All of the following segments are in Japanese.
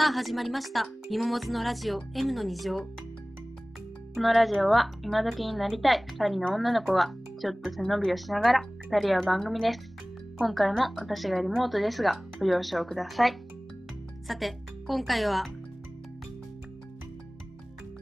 さあ始まりました。みももずのラジオ M の2乗。このラジオは今時になりたい2人の女の子がちょっと背伸びをしながら2人は番組です。今回も私がリモートですがご了承ください。さて、今回は、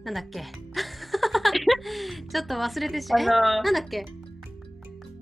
なんだっけ？ちょっと忘れてしま、え、のなんだっけ？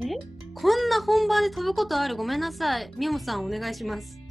え？こんな本番で飛ぶことある？ごめんなさい。みもさんお願いします。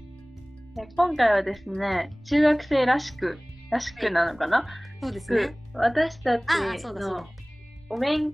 今回はですね、中学生らしく、らしくなのかな、そうですね。私たちの。お勉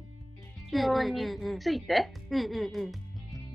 強うんうんにうんうんついて、うんうんうん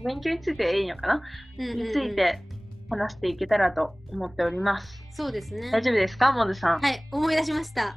勉強についていいのかな、うんうんうんについて話していけたらと思っております。そうですね。大丈夫ですか、モズさん。はい、思い出しました。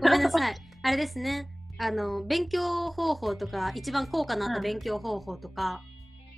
ごめんなさい。あれですね。あの勉強方法とか一番効果のあったうん勉強方法とか、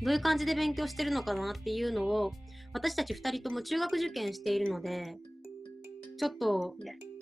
どういう感じで勉強してるのかなっていうのを私たち2人とも中学受験しているのでちょっと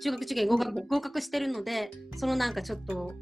中学受験合格合格してるのでそのなんかちょっと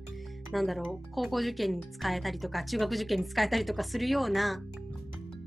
なんだろう高校受験に使えたりとか中学受験に使えたりとかするような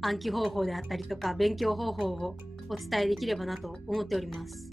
暗記方法であったりとか勉強方法をお伝えできればなと思っております。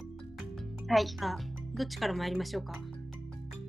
はい。さあどっちから参りましょうか？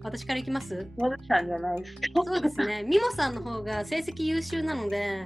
私からいきます？モズさんじゃないですか。そうですねみもさんの方が成績優秀なので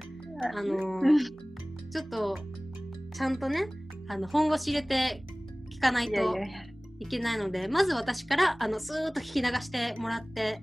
あのうんちょっとちゃんとねあの本腰入れて聞かないといけないのでまず私からあのスーッと聞き流してもらって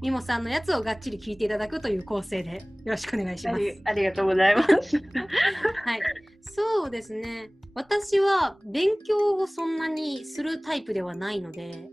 みもさんのやつをがっちり聞いていただくという構成でよろしくお願いしあます。りありがとうございます。はい、そうですね私は勉強をそんなにするタイプではないので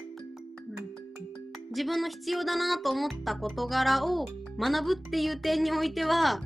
自分の必要だなと思った事柄を学ぶっていう点においては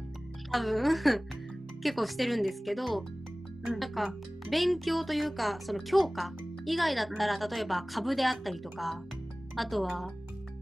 多分結構してるんですけどうん。なんか勉強というかその教科以外だったら例えば株であったりとかあとは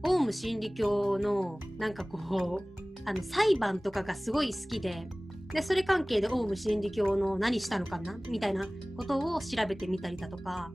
オウム真理教のなんかこうあの裁判とかがすごい好きででそれ関係でオウム真理教の何したのかな？みたいなことを調べてみたりだとか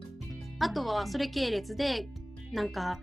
あとはそれ系列でなんか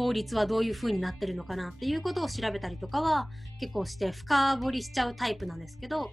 法律はどういう風になってるのかなっていうことを調べたりとかは結構して深掘りしちゃうタイプなんですけど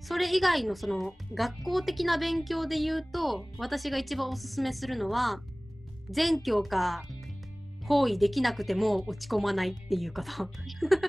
それ以外のその学校的な勉強で言うと私が一番おすすめするのは全教科包囲できなくても落ち込まないっていうこと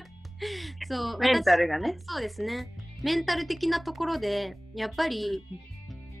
そうメンタ私ルがね。そうですねメンタル的なところでやっぱり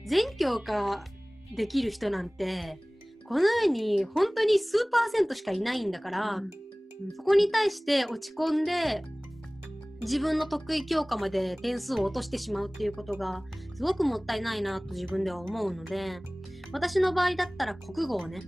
全教科できる人なんてこの世に本当に数パーセントしかいないんだから、うん。そこに対して落ち込んで自分の得意教科まで点数を落としてしまうっていうことがすごくもったいないなと自分では思うので私の場合だったら国語をね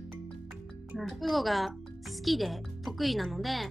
うん。国語が好きで得意なので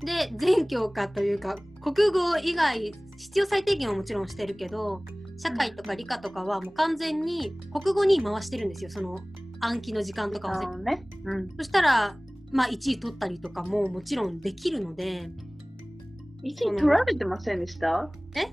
で全教科というか国語以外必要最低限はもちろんしてるけど社会とか理科とかはもう完全に国語に回してるんですよその暗記の時間とかをね。うん。そしたらまあ1位取ったりとかももちろんできるので1位取られてませんでした？え？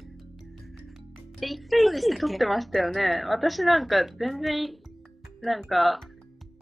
え、一回1そうでしたっけ？位取ってましたよね。私なんか全然、なんか、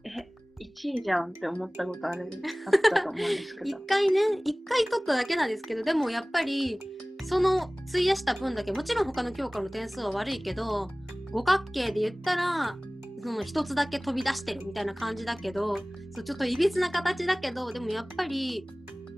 え、1位じゃんって思ったことあるあったと思うんですけ1ど。回ね1回取っただけなんですけどでもやっぱりその費やした分だけもちろん他の教科の点数は悪いけど五角形で言ったらその一つだけ飛び出してるみたいな感じだけどそうちょっといびつな形だけどでもやっぱり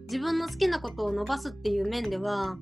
自分の好きなことを伸ばすっていう面では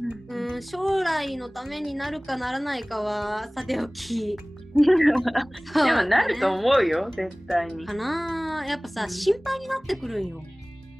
うん。うん将来のためになるかならないかはさておき。でもなるとう思うよ、絶対に。か。な。やっぱさ、うん。心配になってくるんよ。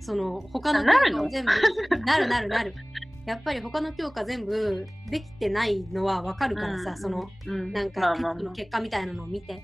その他の教科を全部。なるなるなる。やっぱり他の教科全部できてないのはわかるからさ、うんそのうん。なんか、まあまあまあ。結果みたいなのを見て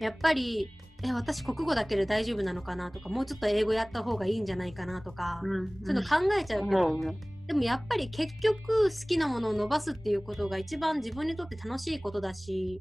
やっぱりえ私国語だけで大丈夫なのかなとかもうちょっと英語やった方がいいんじゃないかなとか、うんそういうの考えちゃうけど、思う思う。でもやっぱり結局好きなものを伸ばすっていうことが一番自分にとって楽しいことだし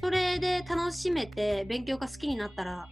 それで楽しめて勉強が好きになったら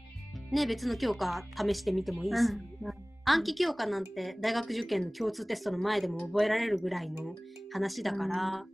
ね別の教科試してみてもいいし、うん暗記教科なんて大学受験の共通テストの前でも覚えられるぐらいの話だから、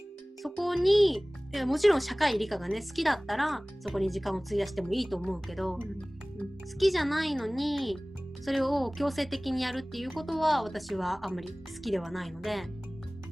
そこにえもちろん社会理科がね好きだったらそこに時間を費やしてもいいと思うけど、好きじゃないのにそれを強制的にやるっていうことは私はあんまり好きではないので、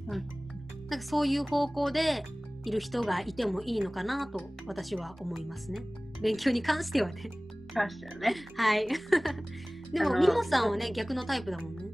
うんなんかそういう方向でいる人がいてもいいのかなと私は思いますね。勉強に関してはね。関してはね。はい。でも、あのみもさんはね、逆のタイプだもんね。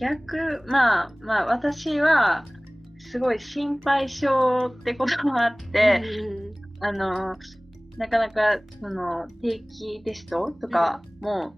逆、まあまあ私はすごい心配性ってこともあって、うんあの、なかなかその定期テストとかも、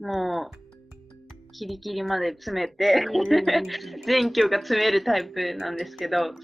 もうキリキリまで詰めて、うんうんうん。全教が詰めるタイプなんですけど、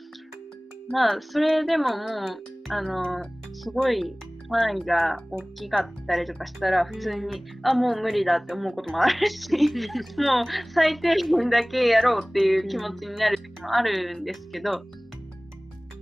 まあ、それでももう、あの、すごい範囲が大きかったりとかしたら、普通に、あ、もう無理だって思うこともあるし、もう最低限だけやろうっていう気持ちになる時もあるんですけど、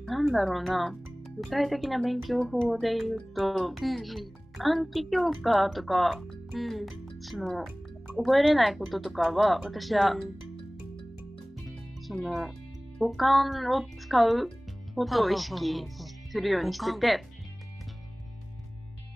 なんだろうな、具体的な勉強法で言うと、うん暗記教科とか、うん。うんその、覚えれないこととかは、私は、その五感を使うことを意識するようにして五て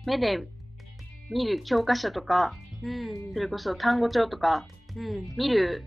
目で見る教科書とかうん。それこそ単語帳とかうん。見る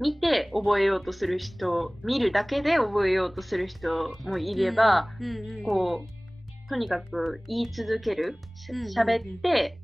見て覚えようとする人見るだけで覚えようとする人もいれば、うん。うんうん。こうとにかく言い続けるしうんうんうん。喋って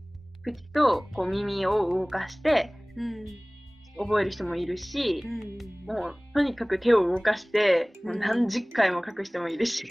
口とこう耳を動かしてうん覚える人もいるしう、んもうとにかく手を動かして、もううん何十回も書く人もいるし、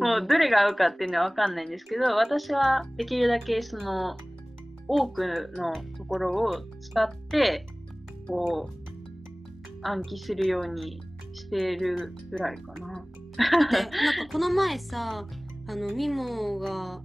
もうどれが合うかっていうのは分かんないんですけど私はできるだけその多くのところを使ってこう暗記するようにしてるぐらいかな。でなんかこの前さあのミモが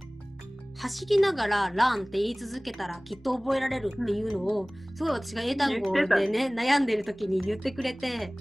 走りながら「ラン」って言い続けたらきっと覚えられるっていうのを、すごい私が英単語でね悩んでる時に言ってくれて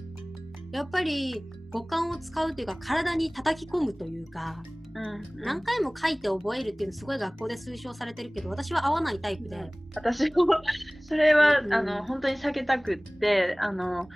やっぱり五感を使うというか体に叩き込むというかうん何回も書いて覚えるっていうのすごい学校で推奨されてるけど私は合わないタイプで。私もそれは、うん。あの本当に避けたくってあの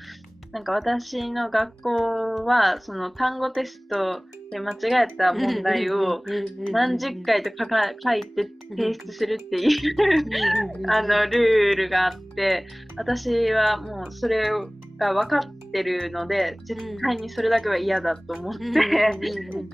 なんか私の学校はその単語テストで間違えた問題を何十回と書か書いて提出するっていうあのルールがあって私はもうそれが分かってるので絶対にそれだけは嫌だと思って、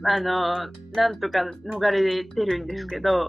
あのなんとか逃れてるんですけど、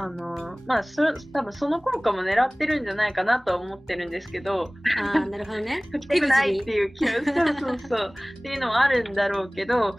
あのまあそ多分その効果も狙ってるんじゃないかなとは思ってるんですけど。あーなるほどね。書きたくないっていう気持ちそうそうそう。っていうのもあるんだろうけど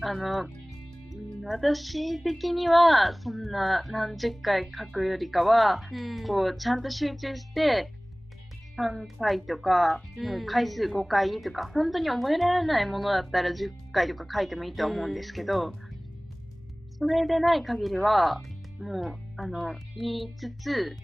あのうん私的にはそんな何十回書くよりかはうん。こうちゃんと集中して3回とか、うん回数5回とか本当に覚えられないものだったら10回とか書いてもいいとは思うんですけど、それでない限りはもうあの言いつつ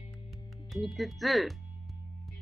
見つつ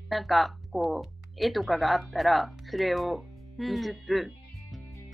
なんかこう絵とかがあったらそれを見つつ、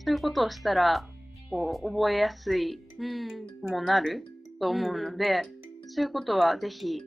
そういうことをしたらこう覚えやすいうんもなると思うので、そういうことはぜひ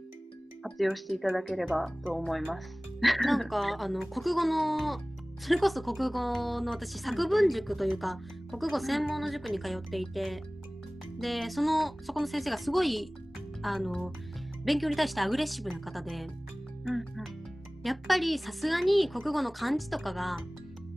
活用していただければと思います。なんか あの国語のそれこそ国語の私作文塾というか国語専門の塾に通っていてでそのそこの先生がすごいあの勉強に対してアグレッシブな方でうんやっぱりさすがに国語の漢字とかが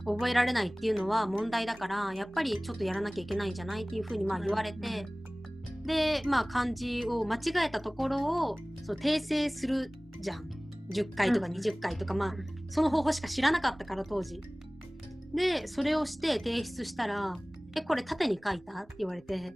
覚えられないっていうのは問題だからやっぱりちょっとやらなきゃいけないんじゃないっていうふうにまあ言われて、でまあ漢字を間違えたところをそう訂正するじゃん。10回とかうん20回とか、まあその方法しか知らなかったから当時。でそれをして提出したら「えこれ縦に書いた?」って言われて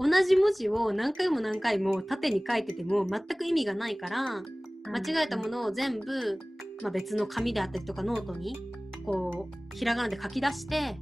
同じ文字を何回も何回も縦に書いてても全く意味がないから間違えたものを全部、まあ、別の紙であったりとかノートにこうひらがなで書き出して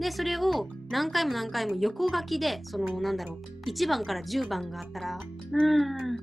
でそれを何回も何回も横書きでそのなんだろう1番から10番があったらうん。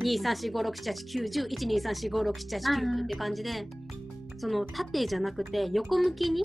23456789123456789って感じでその縦じゃなくて横向きに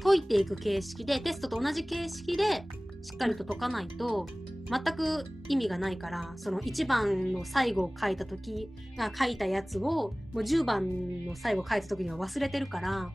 解いていく形式でテストと同じ形式でしっかりと解かないと全く意味がないからその1番の最後を書いた時が書いたやつをもう10番の最後書いた時には忘れてるから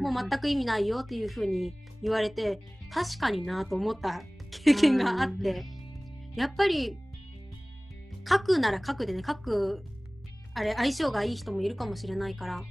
もう全く意味ないよっていう風に言われて確かになと思った経験があってやっぱり書くなら書くでね書くあれ相性がいい人もいるかもしれないから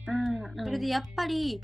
それでやっぱり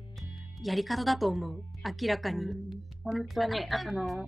やり方だと思う。明らかに、本当にあの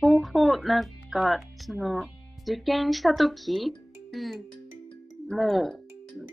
方法なんかその受験した時、うん、も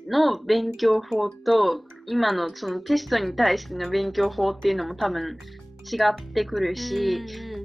うの勉強法と今のそのテストに対しての勉強法っていうのも多分違ってくるし、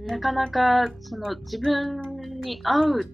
なかなかその自分に合う、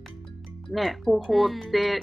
ね、方法って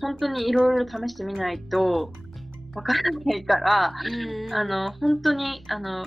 本当にいろいろ試してみないとわからないから、あの本当にあの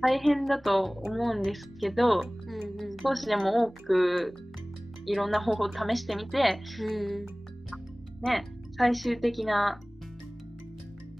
大変だと思うんですけど、うんうん、少しでも多くいろんな方法を試してみて、うん、ね、最終的な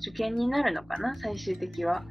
受験になるのかな？最終的は。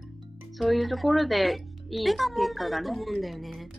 そういうところでいい結果がね。思うんだよね。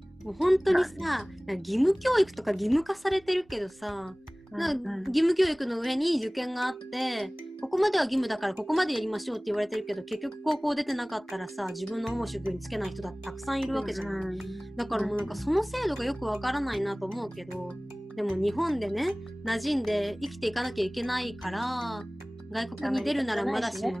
もう本当にさ義務教育とか義務化されてるけどさ、な義務教育の上に受験があってここまでは義務だからここまでやりましょうって言われてるけど結局高校出てなかったらさ自分の思う職につけない人だってたくさんいるわけじゃない、うん、だからもうなんかその制度がよくわからないなと思うけどでも日本でね馴染んで生きていかなきゃいけないから外国に出るならまだしも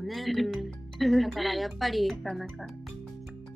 ね、うん、だからやっぱり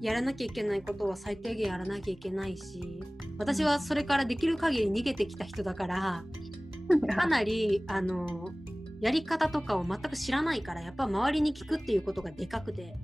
やらなきゃいけないことは最低限やらなきゃいけないし私はそれからできる限り逃げてきた人だから かなりあのやり方とかを全く知らないからやっぱ周りに聞くっていうことがでかくて、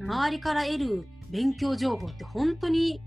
周りから得る勉強情報って本当に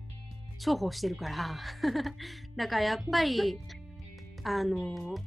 重宝してるから だからやっぱりあの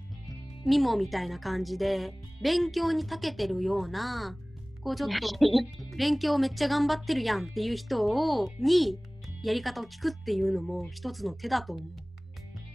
ミモみたいな感じで勉強に長けてるようなこうちょっと 勉強めっちゃ頑張ってるやんっていう人をにやり方を聞くっていうのも一つの手だと思う。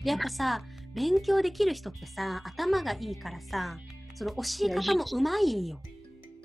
でやっぱさ勉強できる人ってさ頭がいいからさその教え方もうまいんよ。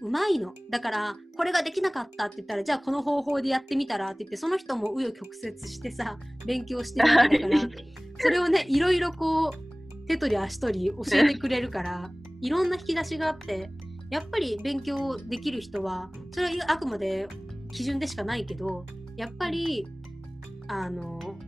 うまいの。だから、これができなかったって言ったら、じゃあこの方法でやってみたらって言って、その人も紆余曲折してさ、勉強してるわけだから、それをね、いろいろこう、手取り足取り教えてくれるから、いろんな引き出しがあって、やっぱり勉強できる人は、それはあくまで基準でしかないけど、やっぱり、あの、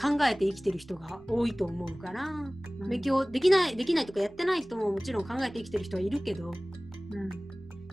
考えて生きてる人が多いと思うから、うん、勉強できないできないとかやってない人ももちろん考えて生きてる人はいるけど、うん、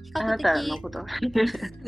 比較的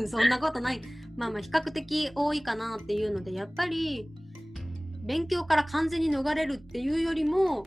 そんなことない。まあまあ比較的多いかなっていうのでやっぱり勉強から完全に逃れるっていうよりも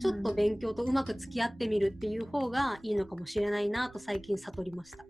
ちょっと勉強とうまく付き合ってみるっていう方がいいのかもしれないなと最近悟りました。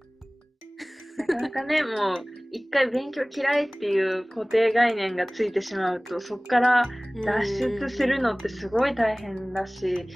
なかなかねもう一回勉強嫌いっていう固定概念がついてしまうとそこから脱出するのってすごい大変だし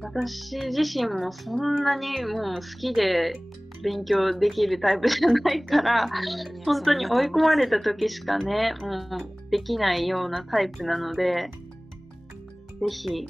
私自身もそんなにもう好きで勉強できるタイプじゃないから本当に追い込まれた時しかねもうできないようなタイプなのでぜひ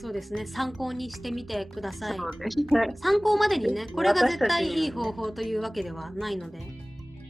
そうですね。参考にしてみてください、ね、参考までにねこれが絶対いい方法というわけではないので。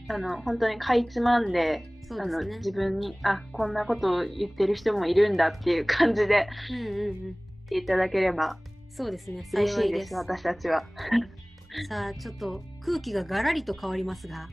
あの本当にかいつまんでね、あの自分にあこんなことを言ってる人もいるんだっていう感じで言っていただければそうですね嬉しいです。私たちは。さあちょっと空気がガラリと変わりますが。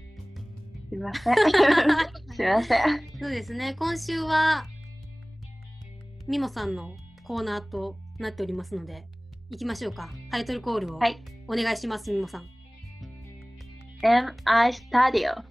すいません。すいません。そうですね。今週はみもさんのコーナーとなっておりますので、行きましょうか。タイトルコールをお願いします、みもさん。MI Studio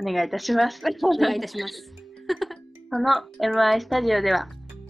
お願いいたします。お願いいたします。この MI スタジオでは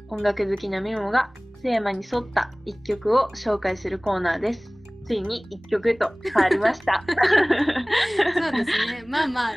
音楽好きなミモがテーマに沿った一曲を紹介するコーナーです。ついに一曲と変わりました。そうですね。まあまあ、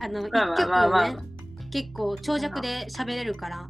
あの、一曲をね、結構長尺で喋れるから、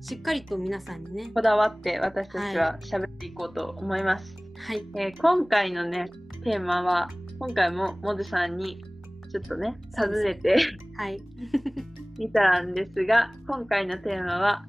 しっかりと皆さんにねこだわって私たちは喋っていこうと思います。はい、えー、今回のねテーマは今回もモズさんにちょっとね尋ねてはい。見たんですが今回のテーマは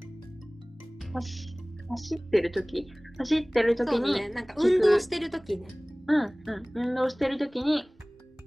走走ってる時？走ってる時に、ね、なんか運動してる時ね。うんうん。運動してる時に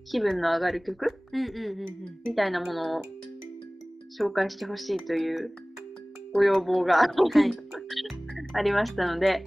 気分の上がる曲、うんうんうんうん、みたいなものを紹介してほしいというご要望が、はい、ありましたので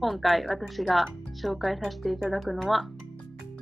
今回私が紹介させていただくのは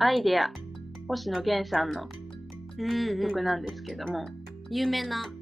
アイデア星野源さんの曲なんですけども、うんうん、有名な、ね、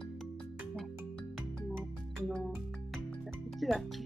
このいつだっけ？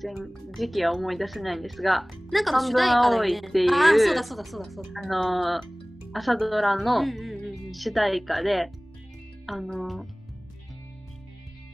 全時期は思い出せないんですが、なんか。半分青いっていうあのー朝ドラの主題歌で、あのー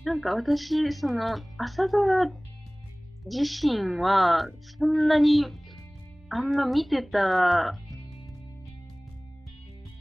なんか私、その朝ドラ自身はそんなにあんま見てた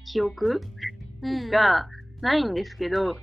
記憶うん。がないんですけど、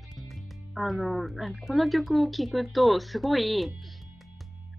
あのこの曲を聴くとすごい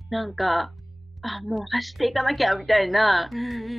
なんかあもう走っていかなきゃみたいな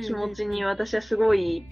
気持ちに私はすごい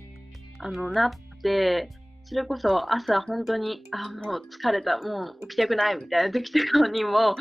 あのなってそれこそ朝本当にあもう疲れたもう起きたくないみたいな時とかにも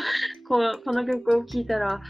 こうこの曲を聴いたらああ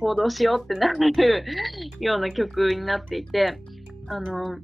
行動しようってなる ような曲になっていてあの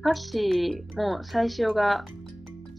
歌詞も最初が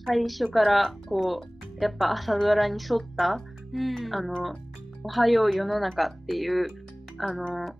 最初からこうやっぱ朝ドラに沿ったうん。あの、おはよう世の中っていう、あの、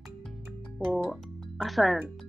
こう、朝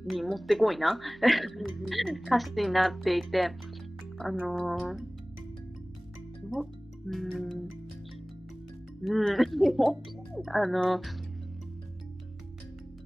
にもってこいな。歌詞になっていて、あのー、もうーん、うん、あの、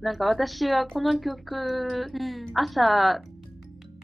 なんか私はこの曲、うん。朝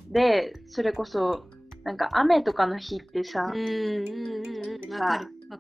で、それこそ、なんか雨とかの日ってさ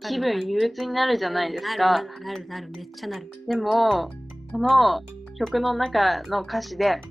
気分憂鬱になるじゃないですか。なる。なるなる。めっちゃなる。でも、この曲の中の歌詞で、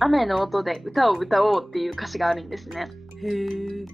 雨の音で歌を歌おうっていう歌詞があるんですね。へえ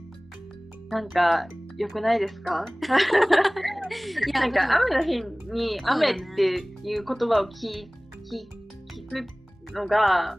なんか、良くないですか？なんか雨の日に雨っていう言葉を聞聞聞くのが、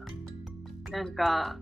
なんか、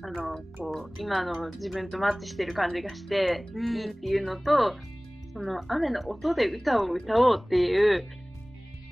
あのこう今の自分とマッチしてる感じがして、うん。いいっていうのとその雨の音で歌を歌おうっていう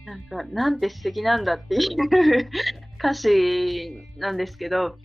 なんかなんて素敵なんだっていう歌詞なんですけど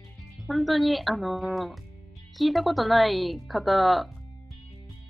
本当にあの聞いたことない方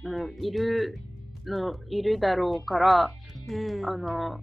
もいるのいるだろうから、うん。あの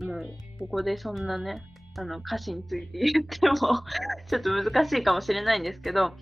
もうここでそんなねあの歌詞について言っても ちょっと難しいかもしれないんですけど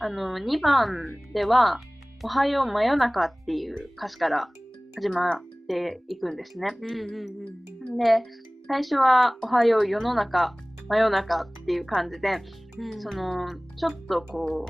あの2番では「おはよう真夜中」っていう歌詞から始まっていくんですね。うんうんで最初は「おはよう世の中真夜中」っていう感じでうん。うんそのちょっとこ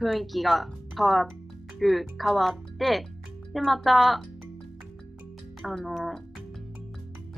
う雰囲気が変わる変わってでまたあの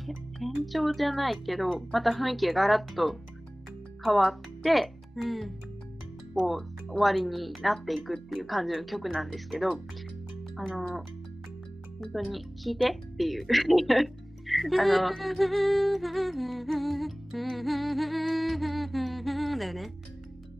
て転調じゃないけどまた雰囲気がガラッと変わってうん。こう終わりになっていくっていう感じの曲なんですけどあの本当に聴いてっていう。あのだよね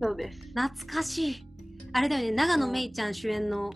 そうです懐かしいあれだよね長野めいちゃん主演の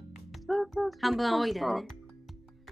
半分青いだよね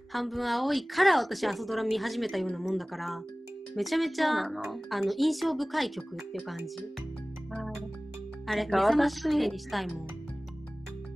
半分青いから私朝ドラ見始めたようなもんだからめちゃめちゃあの印象深い曲っていう感じはいあれ目覚ましにしたいもん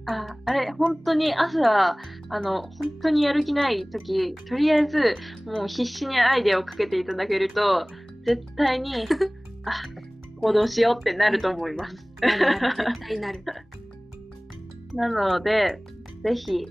ああれ、本当に朝、あの、本当にやる気ないとき、とりあえず、もう必死にアイデアをかけていただけると、絶対に、あ、行動しようってなると思います。絶対なる なので、ぜひ、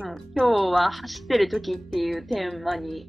うん、今日は走ってる時っていうテーマに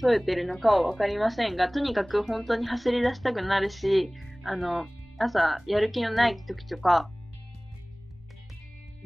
添えてるのかは分かりませんが、とにかく本当に走り出したくなるし、あの、朝やる気のない時とか、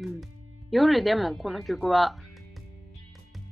うん、夜でもこの曲は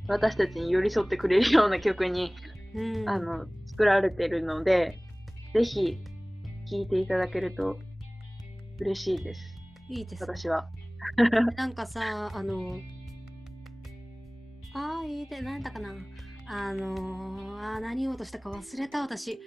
私たちに寄り添ってくれるような曲に、うんあの作られてるので、ぜひ聴いていただけると嬉しいです、いいですね私は。なんかさ、あの、ああ、いいで、なんだかな。あのー、あー何言おうとしたか忘れた私。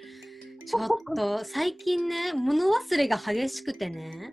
ちょっと最近ね、物忘れが激しくてね。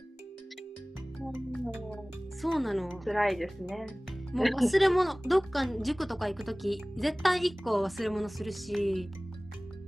そうなの。辛いですね。もう忘れ物、どっかに塾とか行くとき、絶対1個忘れ物するし、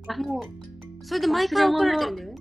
あもう、それで毎回怒られてるんだよね。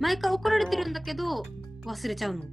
毎回怒られてるんだけど、忘れちゃうの。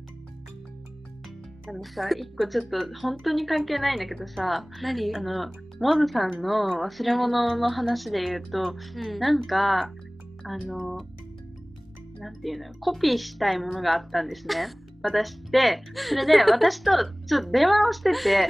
あのさ、一個ちょっと本当に関係ないんだけどさ、何？あの、モズさんの忘れ物の話で言うと、うん、なんか、あの、なんていうの、コピーしたいものがあったんですね。渡してそれで 私とちょっと電話をしてて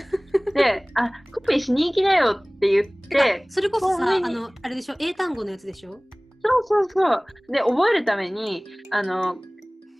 で「あコピーしに行きなよ」って言ってそれこそさあのあれでしょ英単語のやつでしょ？そうそうそう。で覚えるためにあの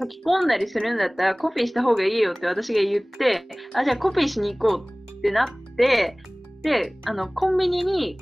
書き込んだりするんだったらコピーした方がいいよって私が言ってあじゃあコピーしに行こうってなってであのコンビニに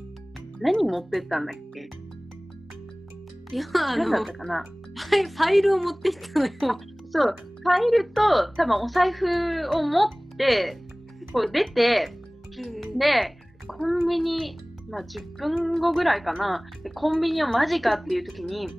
何持ってったんだっけ？いやあ何だったかな？ァイファイルを持っていったのよそうファイルと多分お財布を持ってこう出てうんでコンビニ、まあ、10分後ぐらいかな。でコンビニをマジかっていう時に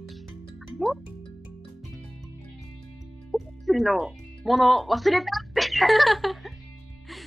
あのもの忘れたって。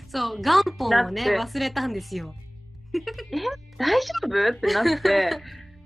そう元本をね忘れたんですよ。大丈夫？ってなって。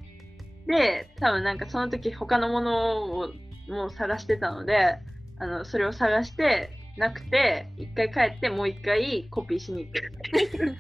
で多分なんかその時他のものをもう探してたのであのそれを探してなくて一回帰ってもう一回コピーしに行ってる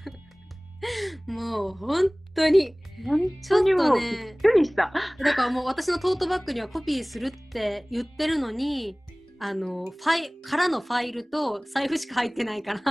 もう本当に本当にもうびっくりした。だからもう私のトートバッグにはコピーするって言ってるのにあのファイからのファイルと財布しか入ってないから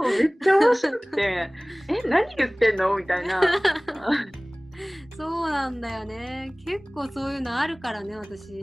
めっちゃ面白くて、え、何言ってんの？みたいな。そうなんだよね。結構そういうのあるからね私。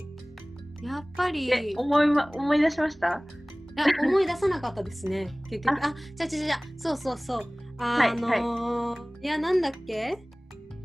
やっぱり。思いま、思い出しました？や思い出さなかったですね。結局。あ。じゃあじゃあじゃあそうそうそう。はいあのーい、やなんだっけ？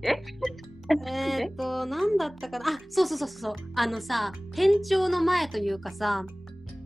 え？え？ーっとなんだったかな？あそうそうそうそう。あのさ店長の前というかさ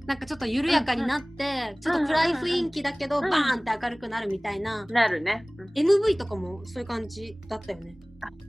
なんかちょっと緩やかになって、ちょっと暗い雰囲気だけど、うんうんバーンって明るくなるみたいな、なるね。MV とかもそういう感じだったよね。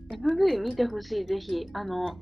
MV 見てほしい、ぜひ。あの、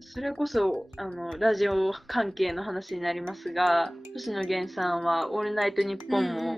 それこそあのラジオ関係の話になりますが、星野源さんは「オールナイトニッポン」も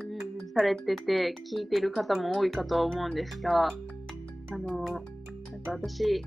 されてて、聞いてる方も多いかとは思うんですが、あの、なんか私、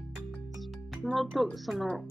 そのと、その、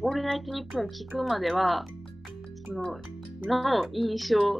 オールナイトニッポンを聞くまでは、その、の印象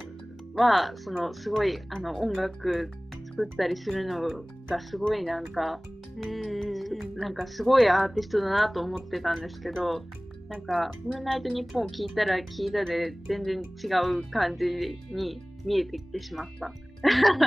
は、その、すごい、あの、音楽作ったりするのがすごいなんか、うんなんかすごいアーティストだなと思ってたんですけど、なんか、オールナイトニッポンを聞いたら聞いたで全然違う感じに見えてきてしまった。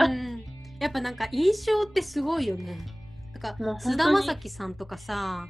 うんやっぱなんか印象ってすごいよね。なんか菅田将暉さんとかさ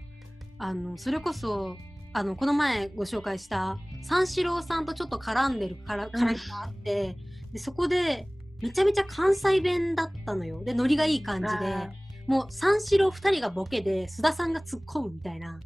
あのそれこそあのこの前ご紹介した三四郎さんとちょっと絡んでるから絡みがあって、でそこでめちゃめちゃ関西弁だったのよ。でノリがいい感じであもう三四郎2人がボケで須田さんが突っ込むみたいな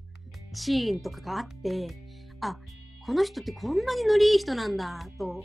シーンとかがあってあこの人ってこんなにノリいい人なんだと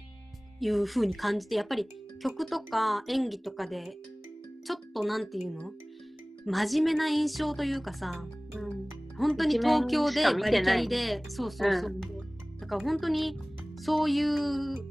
いう風に感じてやっぱり曲とか演技とかでちょっとなんていうの？真面目な印象というかさうん。本当に東京でバリキャリでそうそうそう、だから本当にそういう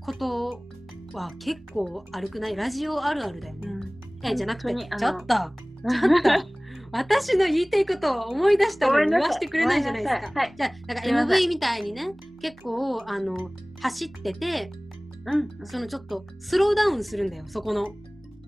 ことは結構あるくない？ラジオあるあるだよね。えじゃなくてちょっとちょっと 私の言いたいことを思い出したのに言わせてくれないじゃないですか。はい。じゃあだからすいません。MV みたいにね結構あの走っててうん、そのちょっとスローダウンするんだよそこの。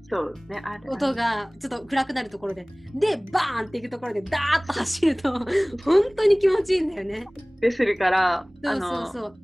そうね、ある。音がちょっと暗くなるところで。でバーンっていくところでダーッと走ると本当に気持ちいいんだよね。でするから、そうそうそう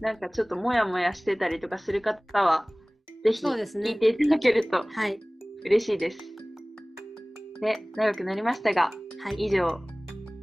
なんかちょっともやもやしてたりとかする方は、ぜひ聞いていただけるとはい嬉しいです。で、長くなりましたが、はい以上、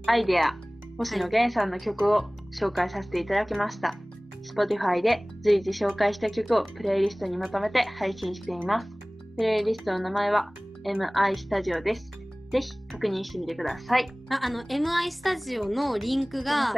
アイデア、星野源さんの曲を紹介させていただきました。Spotify で随時紹介した曲をプレイリストにまとめて配信しています。プレイリストの名前は MI スタジオです。ぜひ確認してみてください。ああの MI スタジオのリンクが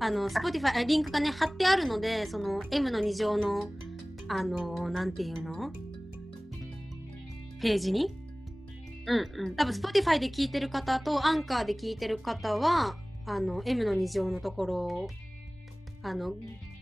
あの Spotify あリンクがね貼ってあるのでその M の2乗のあのなんていうの？ページに？うんうん。多分 Spotify で聞いてる方とアンカーで聞いてる方はあの M の2乗のところあの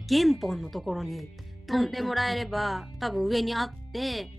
原本のところに飛んでもらえれば、多分上にあって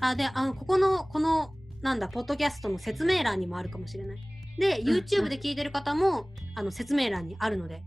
あであのここのこのなんだポッドキャストの説明欄にもあるかもしれない。で YouTube で聞いてる方も、あの説明欄にあるので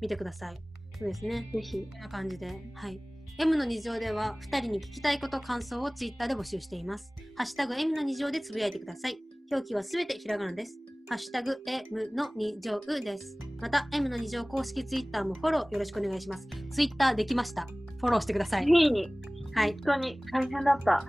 見てくださいそうですねぜひ。こんな感じで、はい。M の2乗では2人に聞きたいこと、感想をツイッターで募集しています。ハッシュタグ M の2乗でつぶやいてください。表記はすべてひらがなです。ハッシュタグ M の2乗です。また、M の2乗公式ツイッターもフォローよろしくお願いします。ツイッターできました。フォローしてください。いいに。はい。本当に大変だった。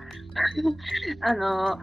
あの、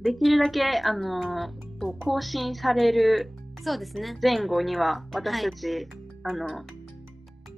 できるだけ、あの、更新されるそうですね前後には私たち、はい、あの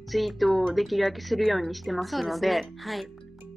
ツイートをできるだけするようにしてますので、ね、はい、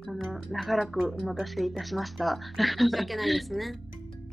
あの長らくお待たせいたしました。申し訳ないですね。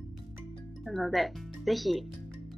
なので、ぜひ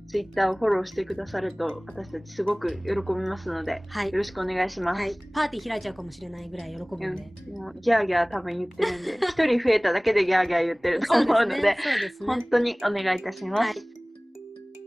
ツイッターをフォローしてくださると私たちすごく喜びますので、はい、よろしくお願いします、はい、パーティー開いちゃうかもしれないぐらい喜ぶんで、うん、もうギャーギャー多分言ってるんで 一人増えただけでギャーギャー言ってる。と思うので、ねね、本当にお願いいたします、はい、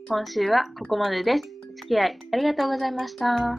今週はここまでです。お付き合いありがとうございました。